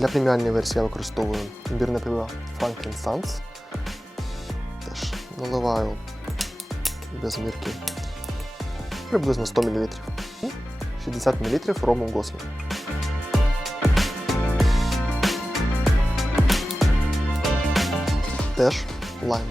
Для преміальної версії я використовую імбірне пиво Franklin Sands. Теж наливаю без мірки приблизно 100 мл. 60 мл рому Гослінг. Теж лайм.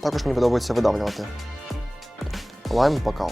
Також мені подобається видавлювати лайм бокал.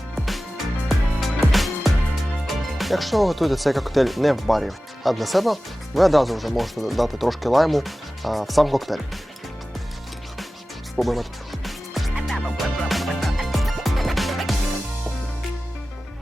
Якщо ви готуєте цей коктейль не в барі, а для себе, ви одразу вже можете додати трошки лайму а, в сам коктейль. Спробуємо.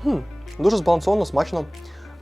Хм, дуже збалансовано, смачно,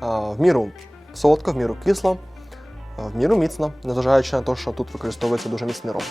а, в міру солодко, в міру кисло, а, в міру міцно, незважаючи на те, що тут використовується дуже міцний ром.